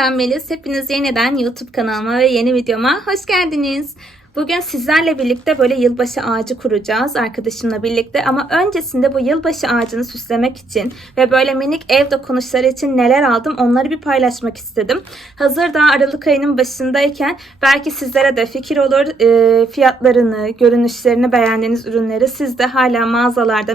ben Melis. Hepiniz yeniden YouTube kanalıma ve yeni videoma hoş geldiniz. Bugün sizlerle birlikte böyle yılbaşı ağacı kuracağız arkadaşımla birlikte. Ama öncesinde bu yılbaşı ağacını süslemek için ve böyle minik ev dokunuşları için neler aldım onları bir paylaşmak istedim. Hazır daha Aralık ayının başındayken belki sizlere de fikir olur. e, fiyatlarını, görünüşlerini beğendiğiniz ürünleri siz de hala mağazalarda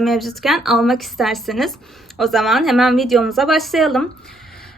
mevcutken almak isterseniz. O zaman hemen videomuza başlayalım.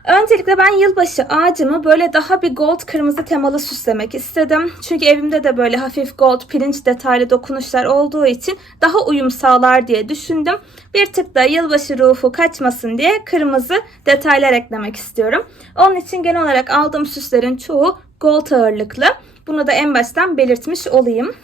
Öncelikle ben yılbaşı ağacımı böyle daha bir gold kırmızı temalı süslemek istedim. Çünkü evimde de böyle hafif gold pirinç detaylı dokunuşlar olduğu için daha uyum sağlar diye düşündüm. Bir tık da yılbaşı ruhu kaçmasın diye kırmızı detaylar eklemek istiyorum. Onun için genel olarak aldığım süslerin çoğu gold ağırlıklı. Bunu da en baştan belirtmiş olayım.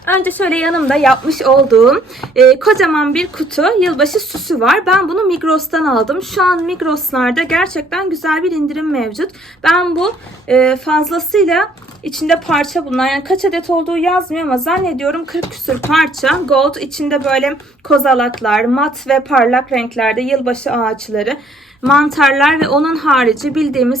Önce şöyle yanımda yapmış olduğum e, kocaman bir kutu yılbaşı süsü var. Ben bunu Migros'tan aldım. Şu an Migros'larda gerçekten güzel bir indirim mevcut. Ben bu e, fazlasıyla içinde parça bulunan yani kaç adet olduğu yazmıyor ama zannediyorum 40 küsür parça. Gold içinde böyle kozalaklar, mat ve parlak renklerde yılbaşı ağaçları mantarlar ve onun harici bildiğimiz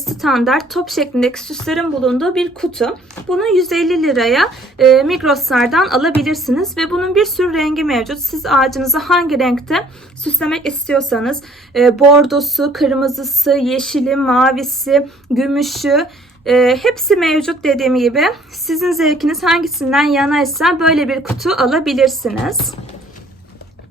standart top şeklindeki süslerin bulunduğu bir kutu. Bunu 150 liraya e, Migros'lardan alabilirsiniz ve bunun bir sürü rengi mevcut. Siz ağacınızı hangi renkte süslemek istiyorsanız e, bordosu, kırmızısı, yeşili, mavisi, gümüşü e, hepsi mevcut dediğim gibi. Sizin zevkiniz hangisinden yanaysa böyle bir kutu alabilirsiniz.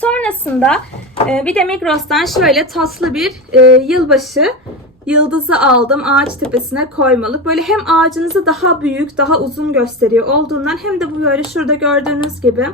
Sonrasında e, bir de Migros'tan şöyle tatlı bir e, yılbaşı yıldızı aldım ağaç tepesine koymalık. Böyle hem ağacınızı daha büyük, daha uzun gösteriyor olduğundan hem de bu böyle şurada gördüğünüz gibi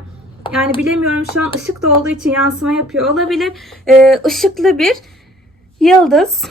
yani bilemiyorum şu an ışık da olduğu için yansıma yapıyor olabilir. E, ışıklı bir yıldız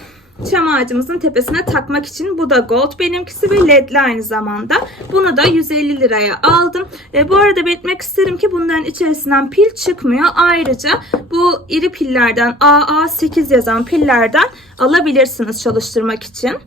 çam ağacımızın tepesine takmak için. Bu da gold benimkisi ve ledli aynı zamanda. Bunu da 150 liraya aldım. E, bu arada belirtmek isterim ki bunların içerisinden pil çıkmıyor. Ayrıca bu iri pillerden AA8 yazan pillerden alabilirsiniz çalıştırmak için.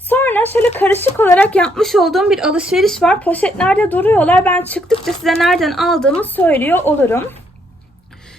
Sonra şöyle karışık olarak yapmış olduğum bir alışveriş var. Poşetlerde duruyorlar. Ben çıktıkça size nereden aldığımı söylüyor olurum.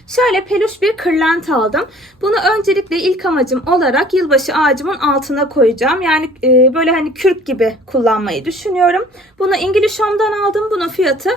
Şöyle peluş bir kırlent aldım. Bunu öncelikle ilk amacım olarak yılbaşı ağacımın altına koyacağım. Yani e, böyle hani kürk gibi kullanmayı düşünüyorum. Bunu İngiliz Home'dan aldım. Bunun fiyatı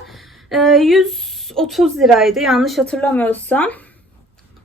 e, 130 liraydı yanlış hatırlamıyorsam.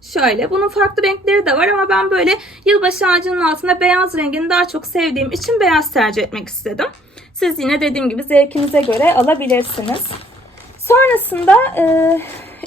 Şöyle bunun farklı renkleri de var ama ben böyle yılbaşı ağacının altında beyaz rengini daha çok sevdiğim için beyaz tercih etmek istedim. Siz yine dediğim gibi zevkinize göre alabilirsiniz. Sonrasında e,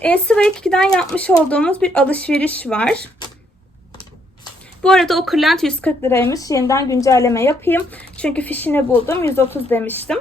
LCV2'den yapmış olduğumuz bir alışveriş var. Bu arada o kırlent 140 liraymış. Yeniden güncelleme yapayım. Çünkü fişini buldum. 130 demiştim.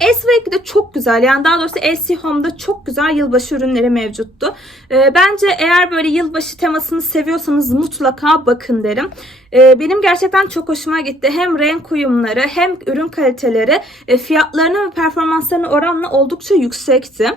LCV2 de çok güzel. Yani daha doğrusu LC Home'da çok güzel yılbaşı ürünleri mevcuttu. Ee, bence eğer böyle yılbaşı temasını seviyorsanız mutlaka bakın derim. Ee, benim gerçekten çok hoşuma gitti. Hem renk uyumları hem ürün kaliteleri e, fiyatlarına ve performanslarına oranla oldukça yüksekti.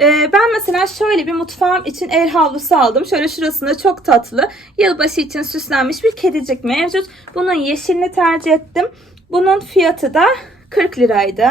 Ee, ben mesela şöyle bir mutfağım için el havlusu aldım. Şöyle şurasında çok tatlı. Yılbaşı için süslenmiş bir kedicik mevcut. Bunun yeşilini tercih ettim. Bunun fiyatı da 40 liraydı.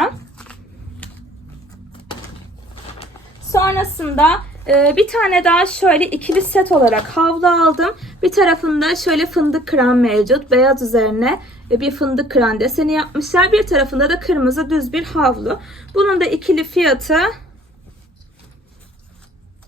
Sonrasında e, bir tane daha şöyle ikili set olarak havlu aldım. Bir tarafında şöyle fındık kıran mevcut. Beyaz üzerine e, bir fındık kıran deseni yapmışlar. Bir tarafında da kırmızı düz bir havlu. Bunun da ikili fiyatı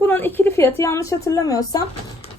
bunun ikili fiyatı yanlış hatırlamıyorsam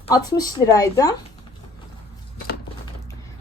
60 liraydı.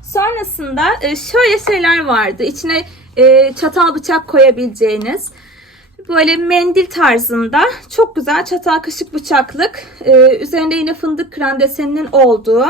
Sonrasında e, şöyle şeyler vardı. İçine e, çatal bıçak koyabileceğiniz böyle mendil tarzında çok güzel çatal kaşık bıçaklık e, üzerinde yine fındık kıran deseninin olduğu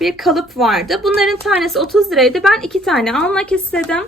bir kalıp vardı. Bunların tanesi 30 liraydı. Ben iki tane almak istedim.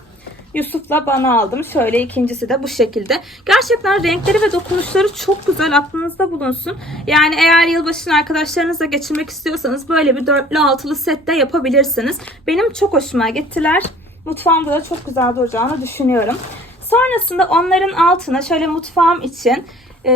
Yusuf'la bana aldım. Şöyle ikincisi de bu şekilde. Gerçekten renkleri ve dokunuşları çok güzel aklınızda bulunsun. Yani eğer yılbaşını arkadaşlarınızla geçirmek istiyorsanız böyle bir dörtlü altılı set de yapabilirsiniz. Benim çok hoşuma gittiler. Mutfağımda da çok güzel duracağını düşünüyorum. Sonrasında onların altına şöyle mutfağım için e,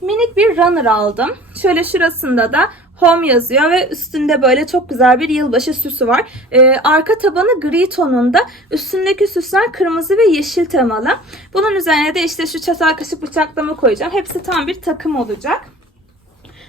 minik bir runner aldım. Şöyle şurasında da Home yazıyor ve üstünde böyle çok güzel bir yılbaşı süsü var. Ee, arka tabanı gri tonunda. Üstündeki süsler kırmızı ve yeşil temalı. Bunun üzerine de işte şu çatal kaşık bıçaklama koyacağım. Hepsi tam bir takım olacak.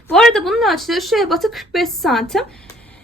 Bu arada bunun ölçüleri şuraya batı 45 santim.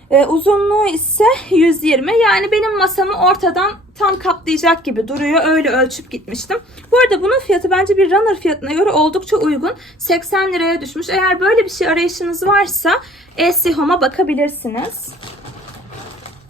E, uzunluğu ise 120. Yani benim masamı ortadan tam kaplayacak gibi duruyor. Öyle ölçüp gitmiştim. Bu arada bunun fiyatı bence bir runner fiyatına göre oldukça uygun. 80 liraya düşmüş. Eğer böyle bir şey arayışınız varsa Etsy Home'a bakabilirsiniz.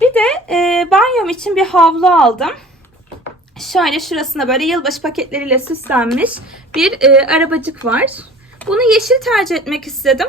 Bir de e, banyom için bir havlu aldım. Şöyle şurasında böyle yılbaşı paketleriyle süslenmiş bir e, arabacık var. Bunu yeşil tercih etmek istedim.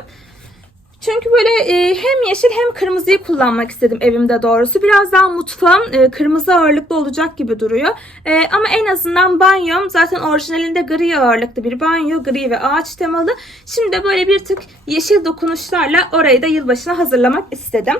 Çünkü böyle e, hem yeşil hem kırmızıyı kullanmak istedim evimde doğrusu. Biraz daha mutfağım e, kırmızı ağırlıklı olacak gibi duruyor. E, ama en azından banyom zaten orijinalinde gri ağırlıklı bir banyo. Gri ve ağaç temalı. Şimdi de böyle bir tık yeşil dokunuşlarla orayı da yılbaşına hazırlamak istedim.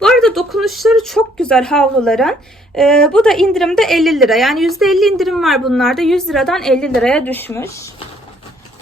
Bu arada dokunuşları çok güzel havluların. E, bu da indirimde 50 lira. Yani %50 indirim var bunlarda. 100 liradan 50 liraya düşmüş.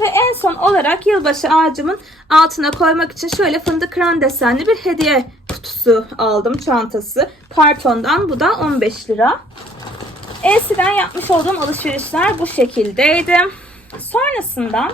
Ve en son olarak yılbaşı ağacımın altına koymak için şöyle fındık kıran desenli bir hediye kutusu aldım çantası. Kartondan bu da 15 lira. Etsy'den yapmış olduğum alışverişler bu şekildeydi. Sonrasında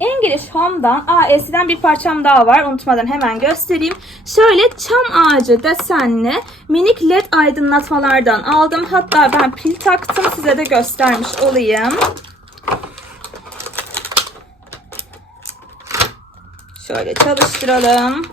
English Home'dan, aa Etsy'den bir parçam daha var. Unutmadan hemen göstereyim. Şöyle çam ağacı desenli minik led aydınlatmalardan aldım. Hatta ben pil taktım. Size de göstermiş olayım. Şöyle çalıştıralım.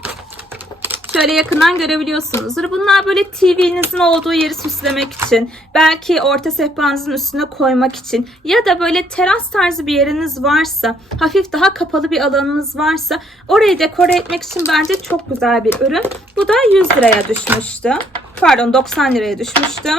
Şöyle yakından görebiliyorsunuzdur. Bunlar böyle TV'nizin olduğu yeri süslemek için, belki orta sehpanızın üstüne koymak için ya da böyle teras tarzı bir yeriniz varsa, hafif daha kapalı bir alanınız varsa orayı dekore etmek için bence çok güzel bir ürün. Bu da 100 liraya düşmüştü. Pardon 90 liraya düşmüştü.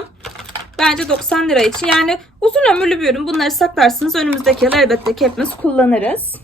Bence 90 lira için yani uzun ömürlü bir ürün. Bunları saklarsınız. Önümüzdeki yıl elbette ki hepimiz kullanırız.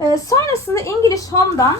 Ee, sonrasında English Home'dan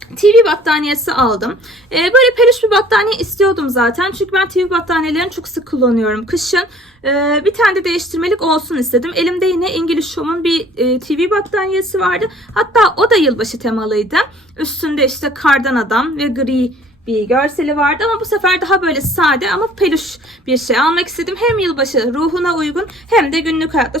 TV battaniyesi aldım. Ee, böyle peluş bir battaniye istiyordum zaten. Çünkü ben TV battaniyelerini çok sık kullanıyorum kışın. Ee, bir tane de değiştirmelik olsun istedim. Elimde yine English Home'un bir e, TV battaniyesi vardı. Hatta o da yılbaşı temalıydı. Üstünde işte kardan adam ve gri bir görseli vardı ama bu sefer daha böyle sade ama peluş bir şey almak istedim. Hem yılbaşı ruhuna uygun hem de günlük hayatta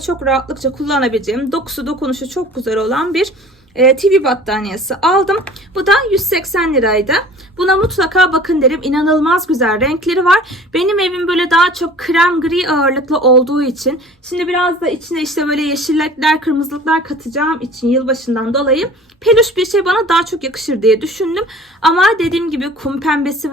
çok rahatlıkça kullanabileceğim dokusu dokunuşu çok güzel olan bir e, TV battaniyesi aldım. Bu da 180 liraydı. Buna mutlaka bakın derim. İnanılmaz güzel renkleri var. Benim evim böyle daha çok krem gri ağırlıklı olduğu için şimdi biraz da içine işte böyle yeşillikler, kırmızılıklar katacağım için yılbaşından dolayı peluş bir şey bana daha çok yakışır diye düşündüm. Ama dediğim gibi kum pembesi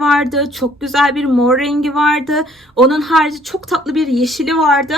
vardı. Çok güzel bir mor rengi vardı. Onun harici çok tatlı bir yeşili vardı.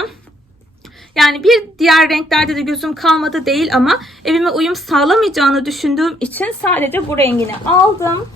Yani bir diğer renklerde de gözüm kalmadı değil ama evime uyum sağlamayacağını düşündüğüm için sadece bu rengini aldım.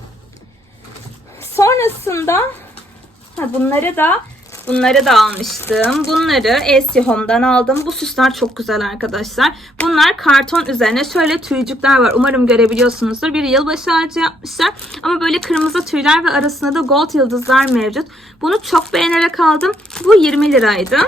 Sonrasında ha bunları da bunları da almıştım. Bunları Etsy Home'dan aldım. Bu süsler çok güzel arkadaşlar. Bunlar karton üzerine şöyle tüycükler var. Umarım görebiliyorsunuzdur. Bir yılbaşı ağacı yapmışlar. Ama böyle kırmızı tüyler ve arasında da gold yıldızlar mevcut. Bunu çok beğenerek aldım. Bu 20 liraydı.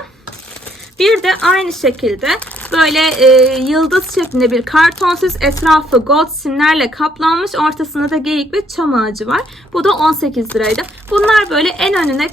Bir de aynı şekilde böyle e, yıldız şeklinde bir karton süs etrafı gold simlerle kaplanmış. Ortasında da geyik ve çam ağacı var. Bu da 18 liraydı. Bunlar böyle en önüne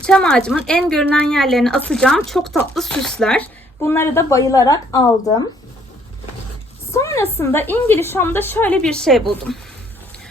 çam ağacımın en görünen yerlerini asacağım çok tatlı süsler. Bunları da bayılarak aldım. Sonrasında İngiliz Home'da şöyle bir şey buldum.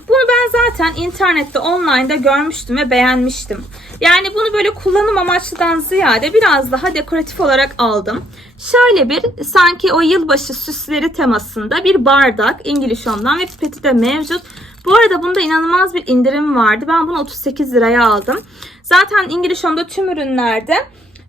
Bunu ben zaten internette, online'da görmüştüm ve beğenmiştim. Yani bunu böyle kullanım amaçlıdan ziyade biraz daha dekoratif olarak aldım. Şöyle bir sanki o yılbaşı süsleri temasında bir bardak İngiliz Home'dan ve pipeti de mevcut. Bu arada bunda inanılmaz bir indirim vardı. Ben bunu 38 liraya aldım. Zaten İngiliz Home'da tüm ürünlerde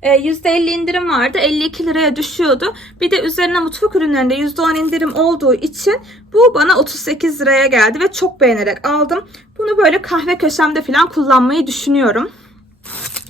%50 indirim vardı. 52 liraya düşüyordu. Bir de üzerine mutfak ürünlerinde %10 indirim olduğu için bu bana 38 liraya geldi ve çok beğenerek aldım. Bunu böyle kahve köşemde falan kullanmayı düşünüyorum.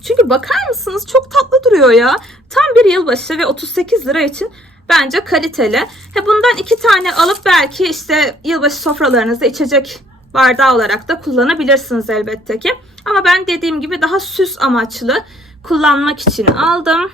Çünkü bakar mısınız çok tatlı duruyor ya. Tam bir yılbaşı ve 38 lira için bence kaliteli. He bundan iki tane alıp belki işte yılbaşı sofralarınızda içecek bardağı olarak da kullanabilirsiniz elbette ki. Ama ben dediğim gibi daha süs amaçlı kullanmak için aldım.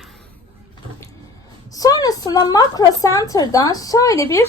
Sonrasında Macro Center'dan şöyle bir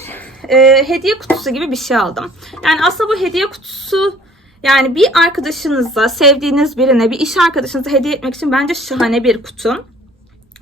e, hediye kutusu gibi bir şey aldım. Yani aslında bu hediye kutusu yani bir arkadaşınıza, sevdiğiniz birine, bir iş arkadaşınıza hediye etmek için bence şahane bir kutu.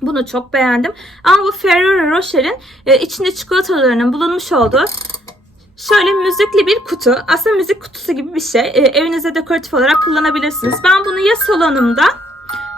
Bunu çok beğendim. Ama bu Ferrero Rocher'in e, içinde çikolatalarının bulunmuş olduğu Şöyle müzikli bir kutu. Aslında müzik kutusu gibi bir şey. Ee, evinize dekoratif olarak kullanabilirsiniz. Ben bunu ya salonumda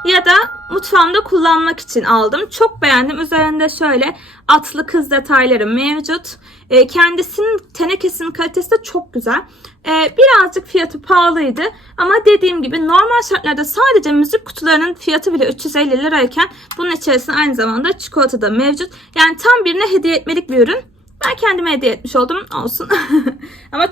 ya da mutfağımda kullanmak için aldım. Çok beğendim. Üzerinde şöyle atlı kız detayları mevcut. Ee, kendisinin tenekesinin kalitesi de çok güzel. Ee, birazcık fiyatı pahalıydı. Ama dediğim gibi normal şartlarda sadece müzik kutularının fiyatı bile 350 lirayken bunun içerisinde aynı zamanda çikolata da mevcut. Yani tam birine hediye etmelik bir ürün. Ben kendime hediye etmiş oldum. Olsun. Ama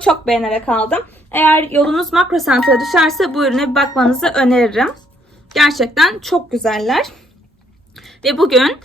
çok beğenerek aldım. Eğer yolunuz Makro Center'a düşerse bu ürüne bir bakmanızı öneririm. Gerçekten çok güzeller. Ve bugün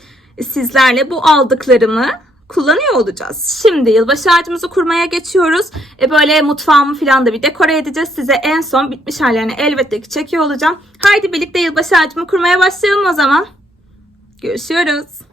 sizlerle bu aldıklarımı kullanıyor olacağız. Şimdi yılbaşı ağacımızı kurmaya geçiyoruz. E böyle mutfağımı falan da bir dekore edeceğiz. Size en son bitmiş hallerini elbette ki çekiyor olacağım. Haydi birlikte yılbaşı ağacımı kurmaya başlayalım o zaman. Görüşürüz.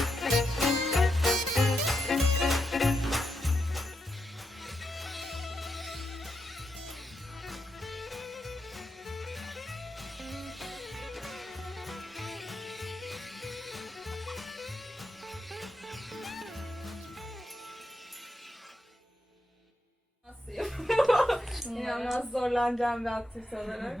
Zorlanacağım bir aktivite olarak.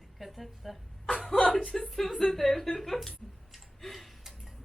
Dikkat et de. Ağaç üstümüze devrilmiş.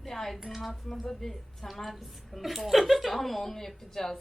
Bir aydınlatmada bir temel bir sıkıntı oluştu ama onu yapacağız.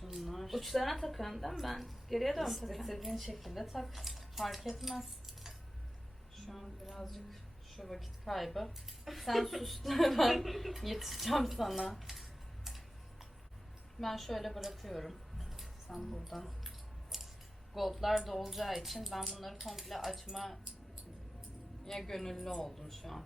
Şunlar. Uçlarına takın değil mi ben? Geriye dön takın. İstediğin şekilde tak. Fark etmez. Şu an birazcık şu vakit kaybı. Sen sus da ben yetişeceğim sana. Ben şöyle bırakıyorum. Sen buradan. Goldlar da olacağı için ben bunları komple açma ya gönüllü oldum şu an.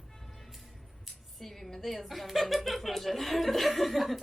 CV'mi de yazacağım gönüllü projelerde.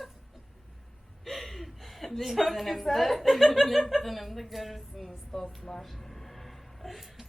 LinkedIn'imde, LinkedIn'imde görürsünüz dostlar.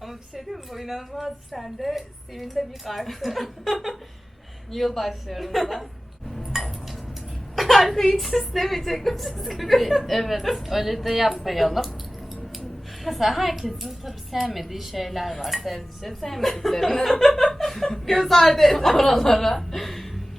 Ama bir şey diyeyim mi? Bu inanılmaz. Sen de sevinde büyük arttı. Yıl başlarında. Arkayı hiç istemeyecekmişiz gibi. Evet, öyle de yapmayalım. Mesela herkesin tabii sevmediği şeyler var. Sevdiği sevmediklerini Göz ardı et. oralara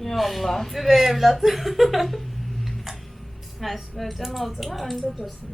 yolla. Üvey evlat. Şimdi böyle can oldular önde dursun.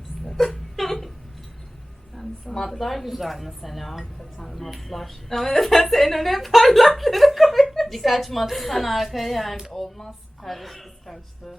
Ben sana Matlar güzel mesela hakikaten matlar. Ama neden senin öne parlakları koymuş? Birkaç matı sen arkaya yani olmaz. Kardeş kıskançlığı.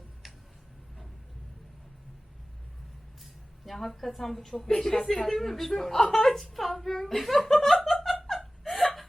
Ya hakikaten bu çok değil mi? meşakkatliymiş Bizim bu arada. ağaç pavyon gibi.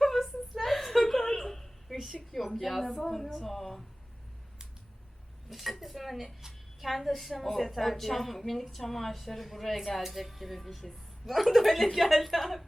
Bu süsler çok oldu. Işık yok ya Ya ne sıkıntı o. Bizim hani kendi ışığımız O, yeter o diye. çam, minik çam ağaçları buraya gelecek gibi bir his. Bana da öyle geldi abi.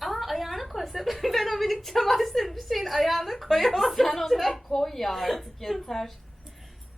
Aa ayağına koysa ben o minik çamaşır bir şeyin ayağına koyamadım. Sen onu koy ya artık yeter.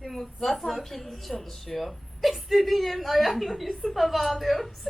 Bir mutsuzluk. Zaten pilli çalışıyor. İstediğin yerin ayağını Yusuf'a bağlıyormuş.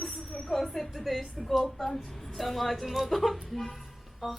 Yusuf'un konsepti değişti. Gold'dan çıktı çam ağacı moda. ah.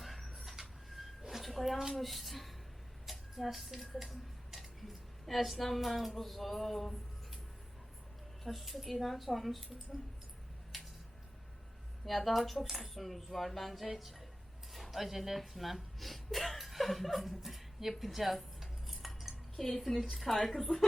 Çok ayağım uyuştu. Yaşlı bir kadın. Yaşlanman kuzum. Taş çok iğrenç olmuş burada. Ya daha çok süsümüz var. Bence hiç acele etme. Yapacağız. Keyfini çıkar kızım.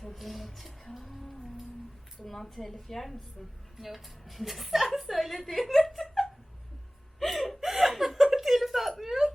Tadını çıkar. Bundan telif yer misin? Yok. Sen söylediğin telif atmıyor.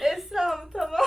Esra mı? Tamam.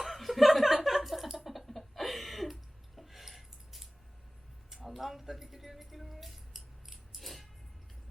Allah'ım bu da bir gülüyor bir gülüyor.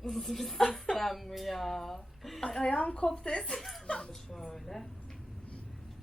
Nasıl bir sistem bu ya? Ay ayağım koptu. Şimdi şöyle.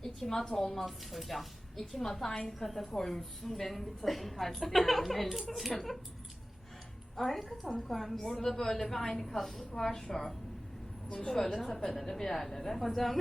İki mat olmaz hocam. İki matı aynı kata koymuşsun. Benim bir tadım kaçtı yani Melis'ciğim. Aynı kata mı koymuşsun? Burada böyle bir aynı katlık var şu an. Bunu şöyle Hocam. tepelere bir yerlere. Hocam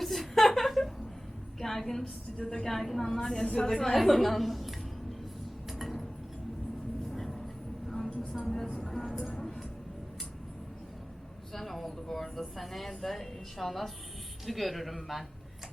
gergin stüdyoda gergin anlar Stüdyoda yaşatmayalım. gergin anlar. Aldım sen biraz yukarıdasın. Güzel oldu bu arada. Seneye de inşallah süslü görürüm ben.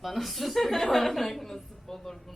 Bana süslü görmek nasip olur bunu.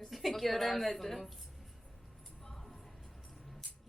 Yusuf'a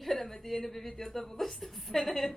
Göremedi. yeni bir videoda buluştuk seneye.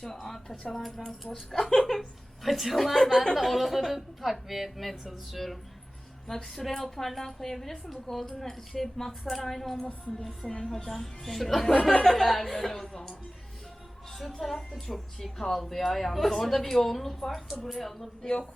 Şu aa, paçalar biraz boş kalmış. Paçalar ben de oraları takviye etmeye çalışıyorum. Bak şuraya o parlağı koyabilirsin. Bu golden şey matlar aynı olmasın diye senin hocam. Senin Şuralara bir yerlere o zaman. Şu taraf da çok çiğ kaldı ya yalnız. Orada bir yoğunluk varsa buraya alabilirim. Yok.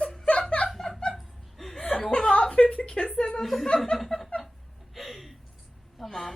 Yok. Muhabbeti kesen Tamam.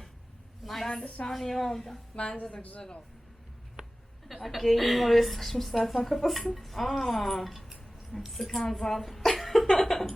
Nice. Ben de şu an iyi oldu. Bence de güzel oldu. Bak geyiğim oraya sıkışmış zaten kafası. Aa. Skandal.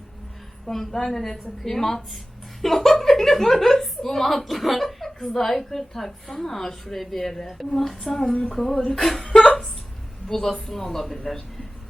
Bunu da nereye Bir takayım? mat. Benim orası. Bu matlar. Kız daha yukarı taksana şuraya bir yere. Allah'tan korku. Bulasın olabilir.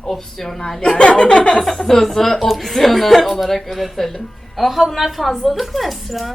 Opsiyonel yani oradaki sözü opsiyonel olarak üretelim. Oha bunlar fazlalık mı Esra?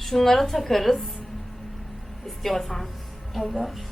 Şunlara takarız. İstiyorsan. Olur.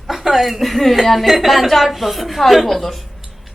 Yani bence haklısın kaybolur.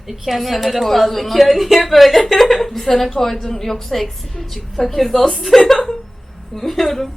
İki sene böyle fazla? İki niye böyle Bu sene koydun yoksa eksik mi çıktı? fakir dostuyum? Bilmiyorum.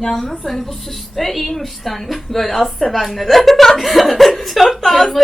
Yalnız hani bu süs de iyiymiş hani böyle az sevenlere. Çok da az.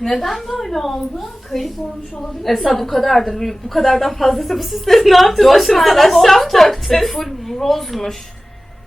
Neden böyle oldu? Kayıp olmuş olabilir mi? Esra bu kadardır. Bu kadardan fazlası bu süsleri ne yapacağız? Dört tane aşağı taktık. Full rozmuş.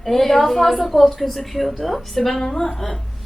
Ee, daha fazla gold gözüküyordu. İşte ben ona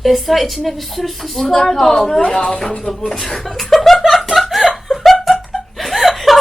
Esra içinde bir sürü süs burada var kaldı doğru. ya. Burada burada.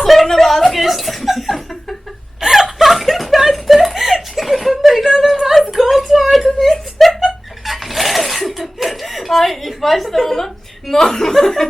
Sonra vazgeçtim. ben de çünkü bunda inanılmaz gold vardı diye. Hayır ilk başta onu normal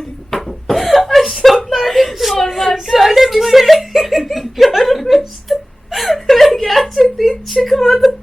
Ay şoklardayım. normal Şöyle bir şey görmüştüm. Ve gerçekten hiç çıkmadı.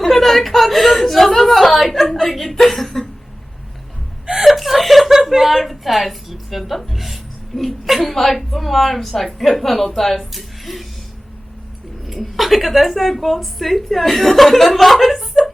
bu kadar kandırılmış Nasıl olamam. sakince gitti. Var bir terslik dedim. Gittim baktım varmış hakikaten o terslik. Arkadaşlar gold set yani varsa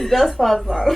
biraz fazla.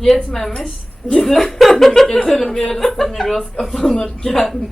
Yetmemiş. Gidip gecenin bir yarısı Migros kapanırken.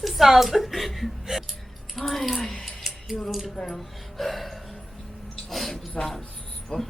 Süs aldık. Ay ay yorulduk ayol. Ay, güzel bir sus bu.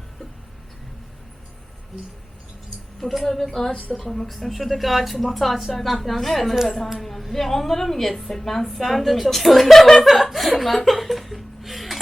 Buralara biraz ağaç da koymak istiyorum. Şuradaki ağaç, mata ağaçlardan falan Evet evet aynen. Bir onlara mı geçsek? Ben Ben de çok sıkıldım olsa. ben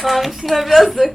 Tamam şuna biraz dök.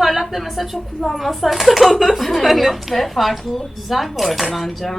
Parlakları mesela çok kullanmasak da olur. hani. Yok be farklılık güzel bu arada bence.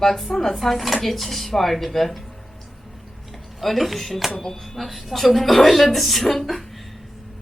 Baksana sanki bir geçiş var gibi. Öyle düşün çabuk. Bak şu tatlı. Çabuk öyle düşün.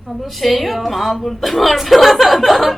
Ha, bunu Şey yok mu? Al burada var fazladan.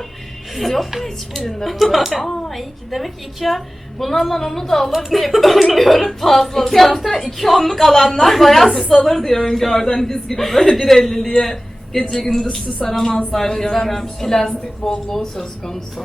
yok mu hiçbirinde burada? Aa iyi ki. Demek ki Ikea bunu alan onu da alır diye öngörüp İki fazladan. hafta iki onluk alanlar bayağı sus alır diye öngördü. Hani biz gibi böyle 1.50'liye gece gündüz sus aramazlar O yüzden öngörmüş. plastik bolluğu söz konusu.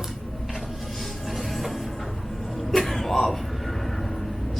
wow.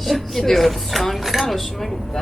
Şık gidiyoruz şu an. Güzel hoşuma gitti.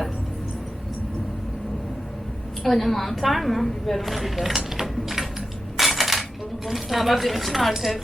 O ne mantar mı? Biberon gibi. Bunu, sevmediğim için arkaya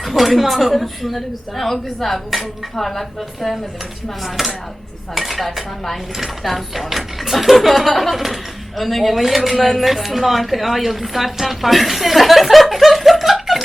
Mantarın koydum. şunları güzel. Ha, o güzel. Bu, bu, bu parlaklığı sevmediğim için ben arkaya attım. Sen istersen ben gittikten sonra. Öne Oy getireyim bunların hepsinde arkaya Aa, yıldızlar falan farklı şeyler.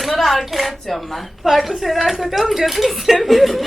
Bunları arkaya atıyorum ben. farklı şeyler takalım gözünü seveyim.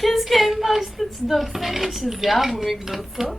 Keşke en başta dökseymişiz ya bu Migros'u.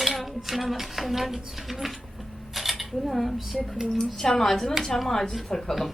Bunun içine bak şeyler de çıkıyor. Bu ne? Bir şey kırılmış. Çam ağacına çam ağacı takalım.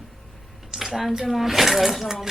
Bence mantar. Rajon.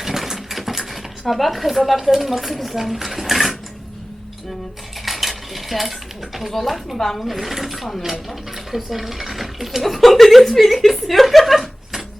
Ha bak kozalakların matı güzel. Evet. İhtiyaç kozolak mı? Ben bunu ürün sanıyordum. Kozalak. Bunun konuda hiç bilgisi yok.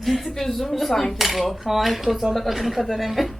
Bir tık üzüm sanki bu. Hayır kozalak adım kadar emin.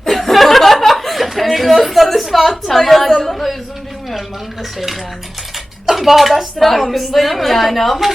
Yani Migros danışma hattına Çam yazalım. ağacında üzüm bilmiyorum bana da şey geldi. Bağdaştıramamışsın Farkındayım yani ama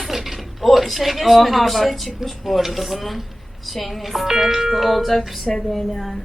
o şey geçmedi Oha, bir bak. şey çıkmış bu arada bunun şeyini iste. Bu olacak bir şey değil yani.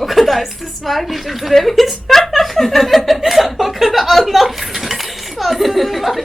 O kadar süs var ki üzülemeyeceğim. o kadar anlamsız fazlalığı var.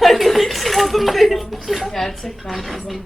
Hani hiç modum değil. Gerçekten kızım.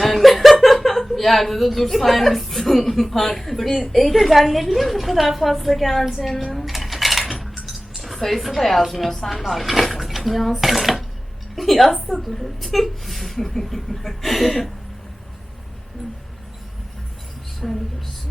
Yani bir yerde de dursaymışsın artık. Biz, iyi de ben ne bileyim bu kadar fazla geleceğini. Sayısı da yazmıyor sen de haklısın. Yansın. Yazsa durur. Şöyle dursun.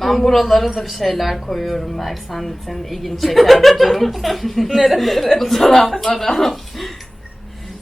Ben buralara da bir şeyler koyuyorum belki sen senin ilgini çeker bu durum. Nerelere? bu taraflara.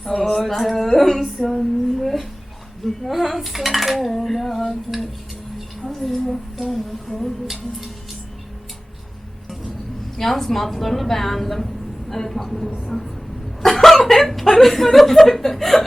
Ocağım söndü. Nasıl beladır? Allah'tan. Yalnız matlarını beğendim. Evet matları güzel. Ama hep parıl parıl.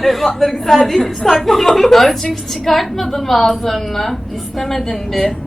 evet matları güzel değil hiç takmam ama. Abi çünkü çıkartmadın bazılarını. İstemedin bir.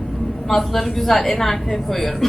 Matları güzel en arkaya koyuyorum.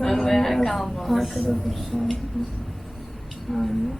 Önde yer kalmamış. Arkada dursun. Aynen.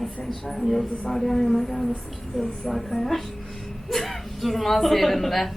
E sen şu an yıldızlar yan yana gelmesin. Yıldızlar kayar. Durmaz yerinde.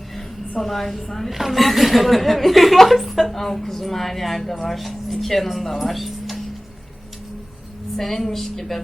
Solar güzel. Tamam. Olabilir miyim? Varsa. Al kuzum her yerde var. İki yanında var. Seninmiş gibi.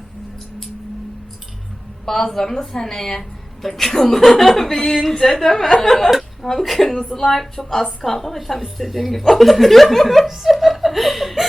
Bazılarını da seneye takın. Büyüyünce değil mi? Evet. Abi kırmızılar çok az kaldı ama tam istediğim gibi oldu.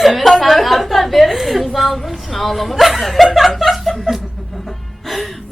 evet sen hatta bir ara kırmızı aldığın için ağlamak üzereydin.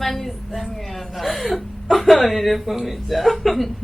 ben istemiyorum. Hayır yapamayacağım.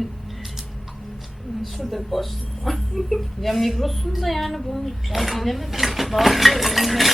Şurada bir boşluk var. Ya Migros'un da yani bunu bilemedim. Bazı ürünleri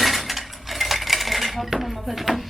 bakalım.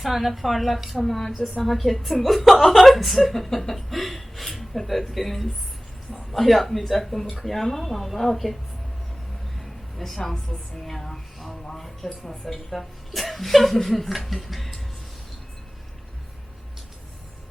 Bir tane parlak çam ağacı sen hak ettin bunu ağaç. hadi hadi geliniz. Vallahi yapmayacaktım bu kıyama. Vallahi hak ettin. Ne şanslısın ya. Allah kesmese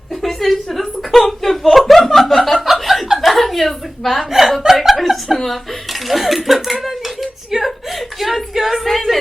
bir de. şey şurası komple bu. ben yazık ben burada tek başıma. ben hani hiç gö göz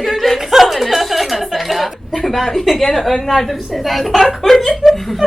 gönül söyle şu mesela. Ben gene önlerde bir şeyler daha koyayım.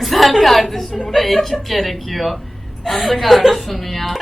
Güzel kardeşim buraya ekip gerekiyor. Anla gari şunu ya.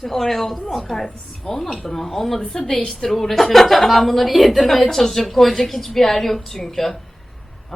Şimdi oraya oldu mu o kardeş? Olmadı mı? Olmadıysa değiştir uğraşamayacağım. Ben bunları yedirmeye çalışıyorum. Koyacak hiçbir yer yok çünkü.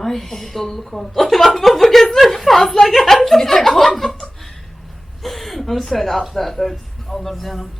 Ay. Bu doluluk oldu. Bak bu bu gözüme fazla geldi. Bir tek o. Onu söyle atla dört. Olur canım.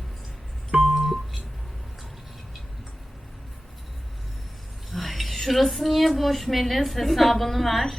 Ay, şurası niye boş Melis? Hesabını ver.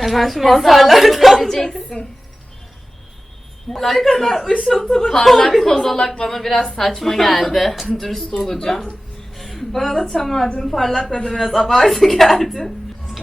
Hemen şu mantarlardan. vereceksin. Ne kadar ışıltılı Parlak kombin. kozalak bana biraz saçma geldi. Dürüst olacağım. Bana da çam ağacının parlaklığı da biraz abartı geldi.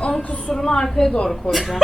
Onun kusurunu arkaya doğru koyacağım.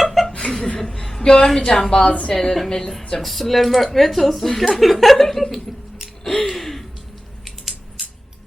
Görmeyeceğim bazı şeyleri Melis'cim. Kusurlarımı örtmeye çalışırken.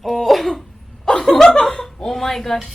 Oo. Oh my gosh.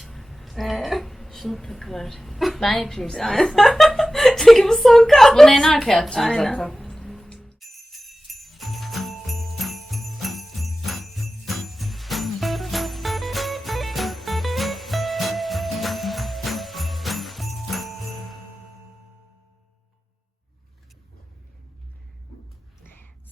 Ee, Şunu takıver. Ben yapayım istersen. Çünkü bu son kaldı. Bunu en arkaya atacağım Aynen. zaten.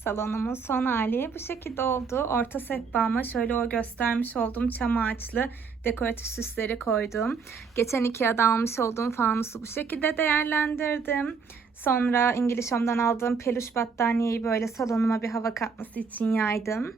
Salonumun son hali bu şekilde oldu. Orta sehpama şöyle o göstermiş olduğum çam ağaçlı dekoratif süsleri koydum. Geçen Ikea'da almış olduğum fanusu bu şekilde değerlendirdim. Sonra İngiliz Home'dan aldığım peluş battaniyeyi böyle salonuma bir hava katması için yaydım.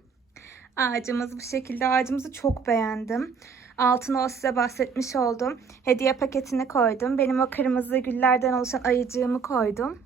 Ağacımız bu şekilde. Ağacımızı çok beğendim. Altına o size bahsetmiş oldum. Hediye paketini koydum. Benim o kırmızı güllerden oluşan ayıcığımı koydum.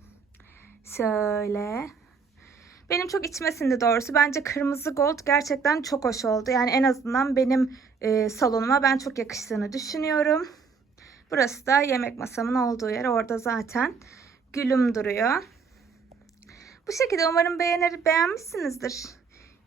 Şöyle. Benim çok içmesindi doğrusu. Bence kırmızı gold gerçekten çok hoş oldu. Yani en azından benim e, salonuma ben çok yakıştığını düşünüyorum. Burası da yemek masamın olduğu yer. Orada zaten gülüm duruyor. Bu şekilde umarım beğenir, beğenmişsinizdir.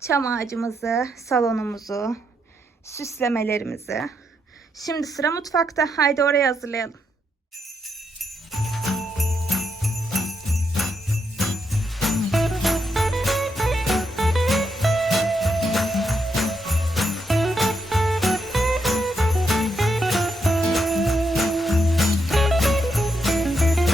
Çam ağacımızı, salonumuzu, süslemelerimizi. Şimdi sıra mutfakta. Haydi oraya hazırlayalım.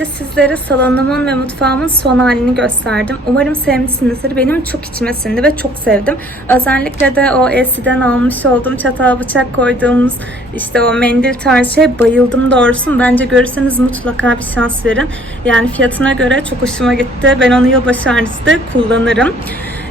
Önce sizlere salonumun ve mutfağımın son halini gösterdim. Umarım sevmişsinizdir. Benim çok içime sindi ve çok sevdim. Özellikle de o Esi'den almış olduğum çatal bıçak koyduğumuz işte o mendil tarzı şey bayıldım doğrusu. Bence görürseniz mutlaka bir şans verin. Yani fiyatına göre çok hoşuma gitti. Ben onu yılbaşı haricinde kullanırım.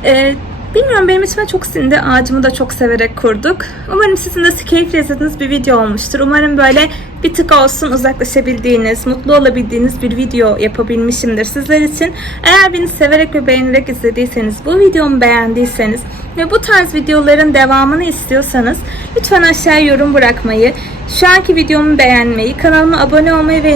Ee, Bilmiyorum benim içime çok sindi. Ağacımı da çok severek kurduk. Umarım sizin de keyifle izlediğiniz bir video olmuştur. Umarım böyle bir tık olsun uzaklaşabildiğiniz, mutlu olabildiğiniz bir video yapabilmişimdir sizler için. Eğer beni severek ve beğenerek izlediyseniz, bu videomu beğendiyseniz ve bu tarz videoların devamını istiyorsanız lütfen aşağıya yorum bırakmayı, şu anki videomu beğenmeyi, kanalıma abone olmayı ve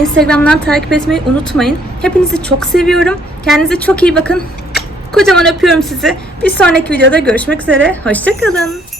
Instagram'dan takip etmeyi unutmayın. Hepinizi çok seviyorum. Kendinize çok iyi bakın. Kocaman öpüyorum sizi. Bir sonraki videoda görüşmek üzere. Hoşçakalın.